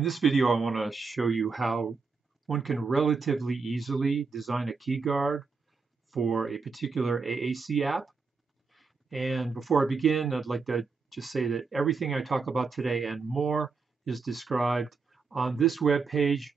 In this video, I want to show you how one can relatively easily design a keyguard for a particular AAC app. And before I begin, I'd like to just say that everything I talk about today and more is described on this web page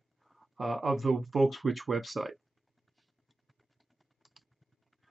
uh, of the Volksswitch website.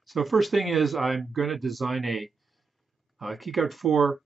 So first thing is I'm going to design a, a keyguard for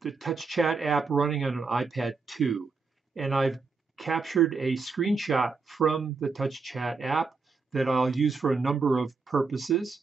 the Touch Chat app running on an iPad 2 and I've captured a screenshot from the Touch Chat app that I'll use for a number of purposes,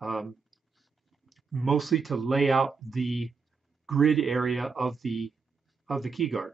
um, mostly to lay out the grid area of the of the keyguard.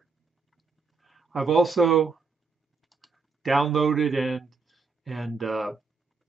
I've also downloaded and and uh,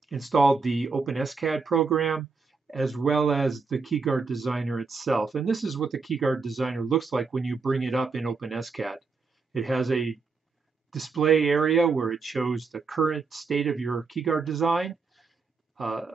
installed the OpenSCAD program as well as the keyguard designer itself. And this is what the keyguard designer looks like when you bring it up in OpenSCAD. It has a display area where it shows the current state of your keyguard design. Uh,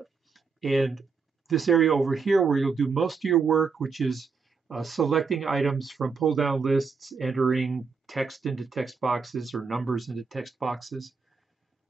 and this area over here where you'll do most of your work, which is uh, selecting items from pull down lists, entering text into text boxes or numbers into text boxes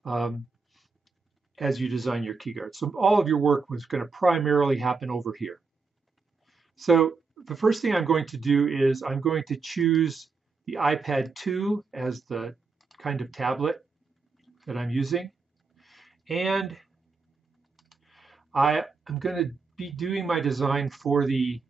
um, as you design your keyguard. So all of your work was going to primarily happen over here. So the first thing I'm going to do is I'm going to choose the iPad 2 as the kind of tablet that I'm using. And I am going to be doing my design for the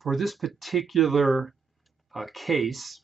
for this particular uh, case.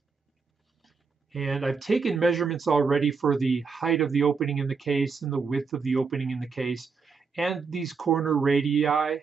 And I've taken measurements already for the height of the opening in the case and the width of the opening in the case and these corner radii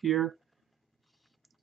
here.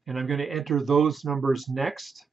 And I'm going to enter those numbers next.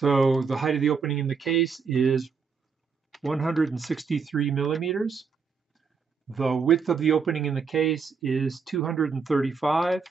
So the height of the opening in the case is 163 millimeters. The width of the opening in the case is 235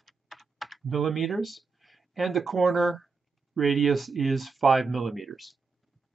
millimeters. And the corner radius is 5 millimeters.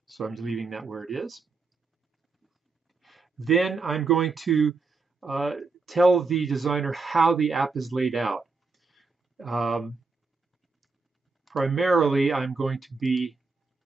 So I'm leaving that where it is. Then I'm going to uh, tell the designer how the app is laid out. Um, primarily, I'm going to be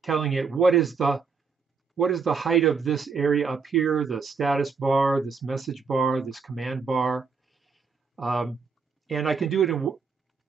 telling it what is the what is the height of this area up here, the status bar, this message bar, this command bar. Um, and I can do it in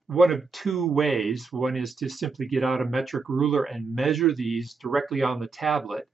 one of two ways. One is to simply get out a metric ruler and measure these directly on the tablet.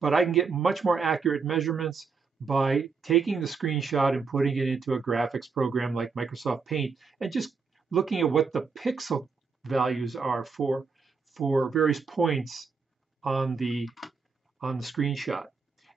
But I can get much more accurate measurements by taking the screenshot and putting it into a graphics program like Microsoft Paint and just looking at what the pixel values are for, for various points on the on the screenshot.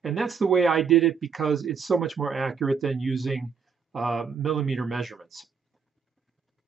And that's the way I did it because it's so much more accurate than using uh, millimeter measurements.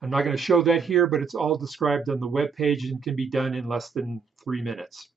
I'm not going to show that here, but it's all described on the web page and can be done in less than three minutes.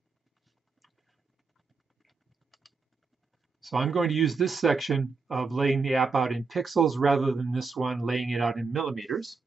So I'm going to use this section of laying the app out in pixels rather than this one laying it out in millimeters.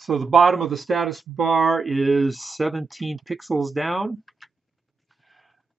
So the bottom of the status bar is 17 pixels down.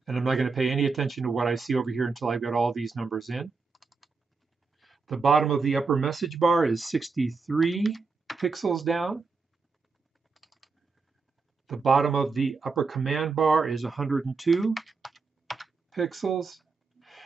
And I'm not going to pay any attention to what I see over here until I've got all these numbers in. The bottom of the upper message bar is 63 pixels down. The bottom of the upper command bar is 102 pixels.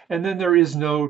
And then there is no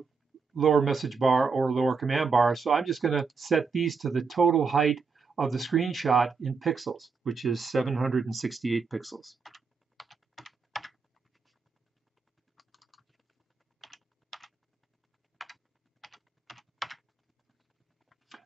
lower message bar or lower command bar. So I'm just going to set these to the total height of the screenshot in pixels, which is 768 pixels.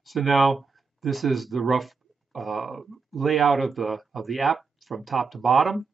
So now this is the rough uh, layout of the, of the app from top to bottom.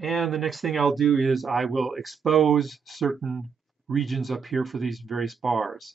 And the next thing I'll do is I will expose certain regions up here for these various bars.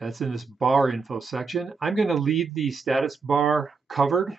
That's in this bar info section. I'm going to leave the status bar covered,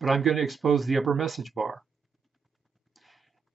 but I'm going to expose the upper message bar.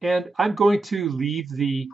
And I'm going to leave the,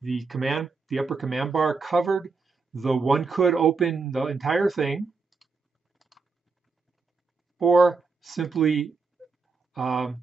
the command, the upper command bar covered. The one could open the entire thing, or simply um,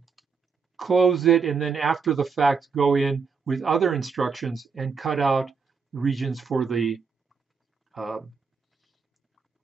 close it and then after the fact go in with other instructions and cut out regions for the um,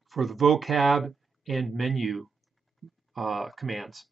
for the vocab and menu uh, commands.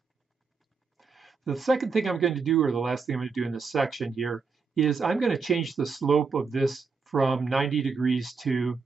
The second thing I'm going to do, or the last thing I'm going to do in this section here, is I'm going to change the slope of this from 90 degrees to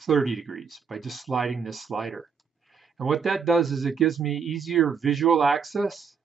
30 degrees by just sliding this slider. And what that does is it gives me easier visual access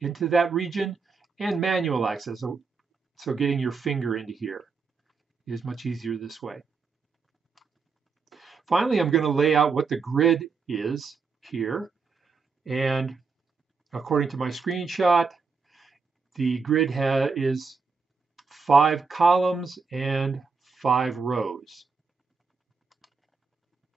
into that region and manual access. So, so getting your finger into here is much easier this way. Finally, I'm going to lay out what the grid is here. And according to my screenshot, the grid is five columns and five rows.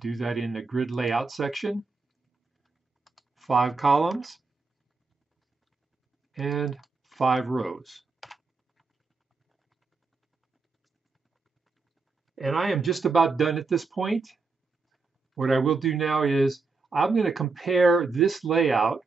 Do that in the grid layout section. Five columns and five rows. And I am just about done at this point. What I will do now is I'm going to compare this layout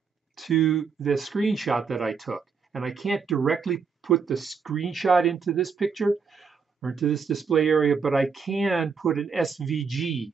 to the screenshot that I took. And I can't directly put the screenshot into this picture or into this display area, but I can put an SVG,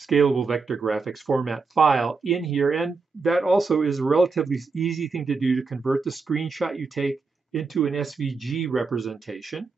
scalable vector graphics format file in here. And that also is a relatively easy thing to do to convert the screenshot you take into an SVG representation.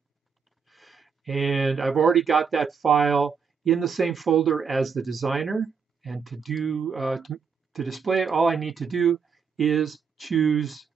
And I've already got that file in the same folder as the designer. And to do uh, to, to display it, all I need to do is choose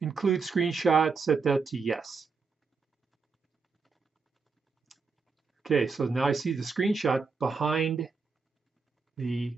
include screenshot, set that to yes. Okay, so now I see the screenshot behind the,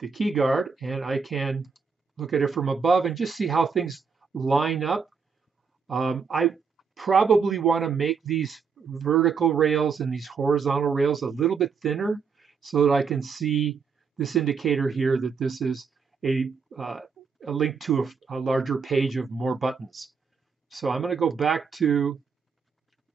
the key guard and I can look at it from above and just see how things line up. Um, I probably want to make these vertical rails and these horizontal rails a little bit thinner so that I can see this indicator here that this is a, uh, a link to a, a, larger page of more buttons. So I'm going to go back to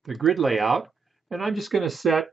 the grid layout and I'm just going to set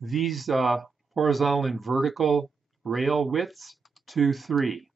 these uh, horizontal and vertical rail widths to 3.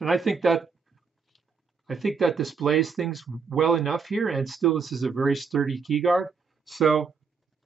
And I think that I think that displays things well enough here and still this is a very sturdy keyguard. So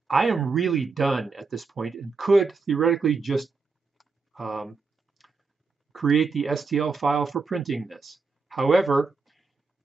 I am really done at this point and could theoretically just um, create the STL file for printing this. However,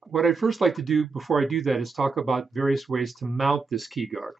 what I'd first like to do before I do that is talk about various ways to mount this keyguard.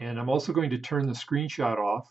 And I'm also going to turn the screenshot off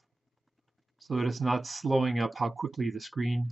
so that it's not slowing up how quickly the screen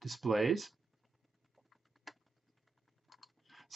displays.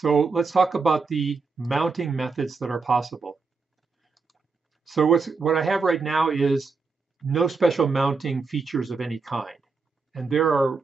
So let's talk about the mounting methods that are possible. So what's, what I have right now is no special mounting features of any kind. And there are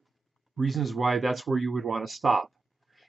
reasons why that's where you would want to stop.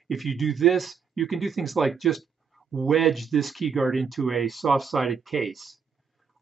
If you do this, you can do things like just wedge this keyguard into a soft-sided case.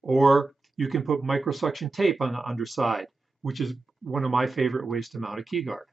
Or you can put microsuction tape on the underside, which is one of my favorite ways to mount a keyguard.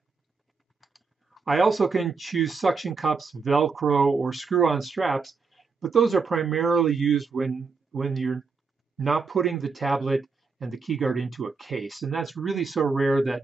I also can choose suction cups, Velcro, or screw-on straps, but those are primarily used when, when you're not putting the tablet and the keyguard into a case. And that's really so rare that,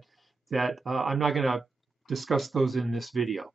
that uh, I'm not going to discuss those in this video.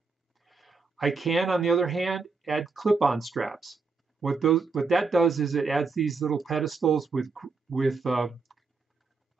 I can, on the other hand, add clip-on straps. What those, what that does is it adds these little pedestals with with uh,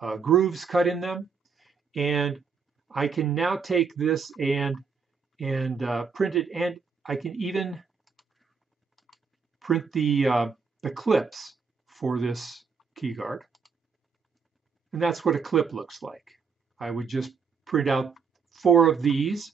uh, grooves cut in them, and I can now take this and and uh, print it, and I can even print the, uh, the clips for this key guard. And that's what a clip looks like. I would just print out four of these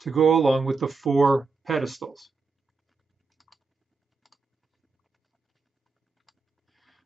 to go along with the four pedestals.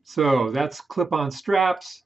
So that's clip-on straps.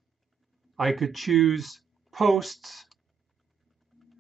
I could choose posts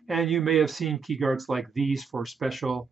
and you may have seen keyguards like these for special,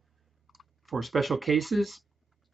for special cases,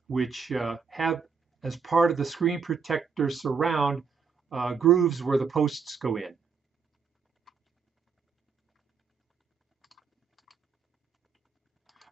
which uh, have, as part of the screen protector surround, uh, grooves where the posts go in.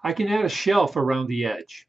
I can add a shelf around the edge.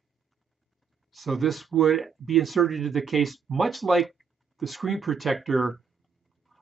So this would be inserted into the case much like the screen protector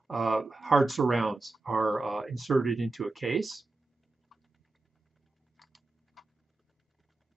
uh, hard surrounds are uh, inserted into a case.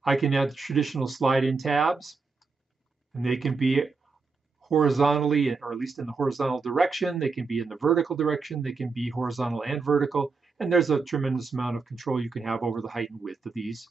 I can add traditional slide-in tabs, and they can be horizontally, or at least in the horizontal direction. They can be in the vertical direction. They can be horizontal and vertical. And there's a tremendous amount of control you can have over the height and width of these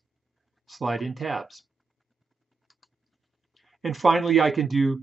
slide-in tabs. And finally, I can do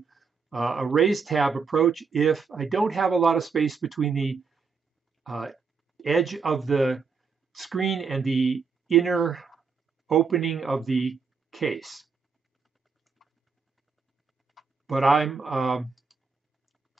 uh, a raised tab approach if I don't have a lot of space between the uh, edge of the screen and the inner opening of the case. But I'm um,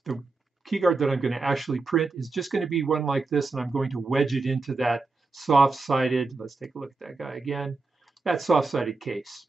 the keyguard that I'm going to actually print is just going to be one like this, and I'm going to wedge it into that soft-sided, let's take a look at that guy again, that soft-sided case.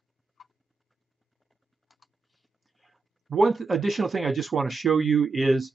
One th additional thing I just want to show you is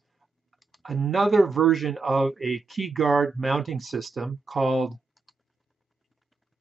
another version of a keyguard mounting system called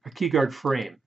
a keyguard frame.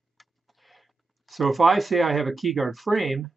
So if I say I have a keyguard frame,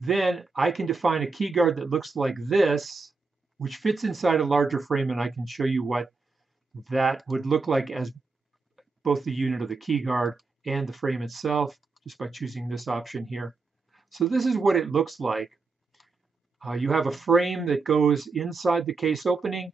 then I can define a keyguard that looks like this, which fits inside a larger frame, and I can show you what that would look like as both the unit of the keyguard and the frame itself, just by choosing this option here. So this is what it looks like. Uh, you have a frame that goes inside the case opening,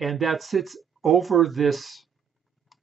and that sits over this,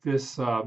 this uh,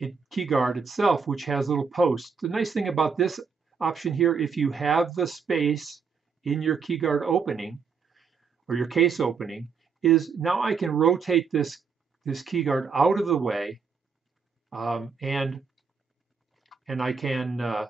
it, keyguard itself, which has little posts. The nice thing about this option here, if you have the space in your keyguard opening or your case opening, is now I can rotate this, this keyguard out of the way um, and, and I can uh,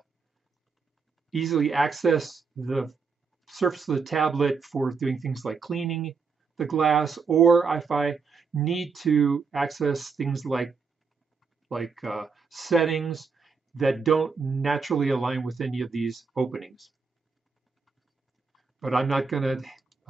easily access the surface of the tablet for doing things like cleaning the glass or if I need to access things like like uh, settings that don't naturally align with any of these openings. But I'm not going to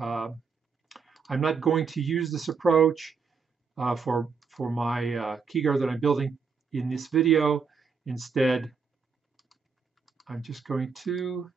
uh, I'm not going to use this approach uh, for for my uh, keyguard that I'm building in this video. Instead, I'm just going to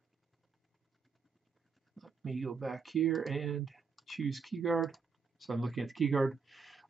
let me go back here and choose keyguard. So I'm looking at the keyguard.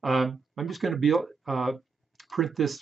Um, I'm just going to be, print this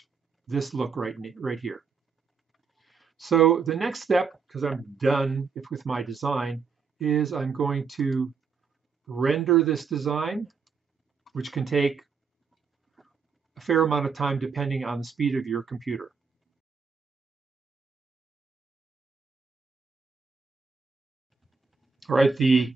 this look right, right here. So the next step, because I'm done with my design, is I'm going to render this design, which can take a fair amount of time depending on the speed of your computer. All right, the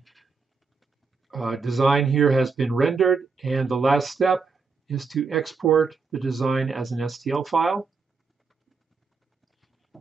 uh, design here has been rendered, and the last step is to export the design as an STL file.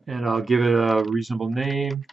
And I'll give it a reasonable name.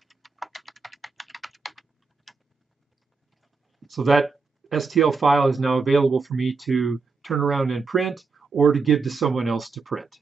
So that STL file is now available for me to turn around and print or to give to someone else to print.